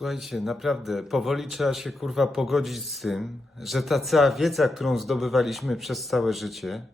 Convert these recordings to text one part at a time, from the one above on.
Słuchajcie, naprawdę, powoli trzeba się kurwa pogodzić z tym, że ta cała wiedza, którą zdobywaliśmy przez całe życie,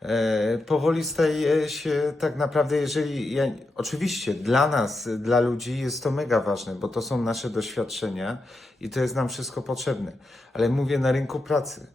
e, powoli staje się tak naprawdę, jeżeli. Ja, oczywiście dla nas, dla ludzi jest to mega ważne, bo to są nasze doświadczenia i to jest nam wszystko potrzebne. Ale mówię na rynku pracy,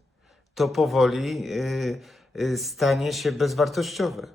to powoli y, y, stanie się bezwartościowe.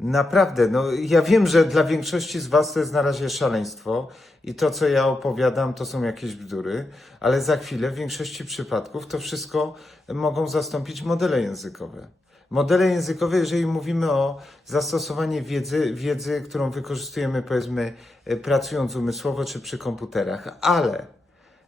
Naprawdę, no ja wiem, że dla większości z Was to jest na razie szaleństwo i to, co ja opowiadam, to są jakieś bzdury, ale za chwilę w większości przypadków to wszystko mogą zastąpić modele językowe. Modele językowe, jeżeli mówimy o zastosowaniu wiedzy, wiedzy, którą wykorzystujemy, powiedzmy, e, pracując umysłowo czy przy komputerach, ale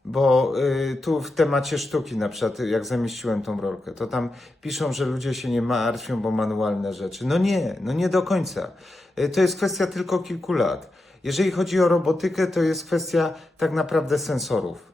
bo y, tu w temacie sztuki, na przykład, jak zamieściłem tą rolkę, to tam piszą, że ludzie się nie martwią, bo manualne rzeczy. No nie, no nie do końca. Y, to jest kwestia tylko kilku lat. Jeżeli chodzi o robotykę, to jest kwestia tak naprawdę sensorów.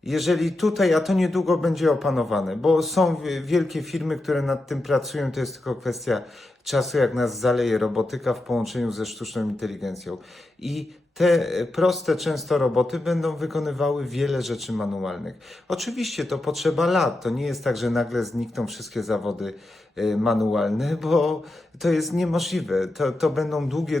Jeżeli tutaj, a to niedługo będzie opanowane, bo są wi- wielkie firmy, które nad tym pracują, to jest tylko kwestia czasu, jak nas zaleje robotyka w połączeniu ze sztuczną inteligencją. I te e, proste często roboty będą wykonywały wiele rzeczy manualnych. Oczywiście to potrzeba lat, to nie jest tak, że nagle znikną wszystkie zawody e, manualne, bo to jest niemożliwe. To, to będą długie,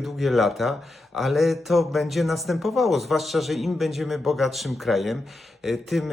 długie lata, ale to będzie następowało, zwłaszcza, że im będziemy bogatszym krajem, e, tym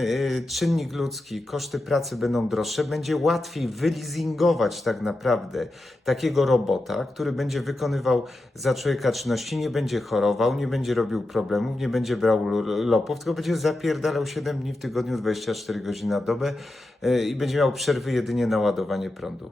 czynnik ludzki, koszty pracy będą droższe, będzie łatwiej wyleasingować tak naprawdę takiego robota, który będzie wykonywał za człowieka czynności, nie będzie chorował, nie będzie robił problemów, nie będzie brał lopów, tylko będzie zapierdalał 7 dni w tygodniu, 24 godziny na dobę e, i będzie miał przerwy jedynie na ładowanie prądu.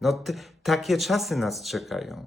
No t- takie czasy nas czekają.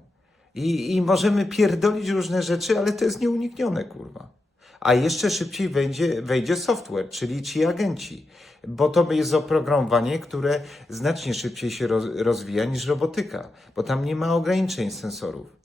I, I możemy pierdolić różne rzeczy, ale to jest nieuniknione, kurwa. A jeszcze szybciej wejdzie, wejdzie software, czyli ci agenci, bo to jest oprogramowanie, które znacznie szybciej się roz, rozwija niż robotyka, bo tam nie ma ograniczeń sensorów.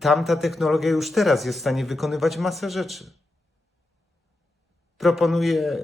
Tam ta technologia już teraz jest w stanie wykonywać masę rzeczy. Proponuję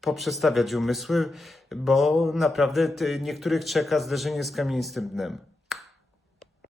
poprzestawiać umysły, bo naprawdę niektórych czeka zderzenie z kamienistym dnem.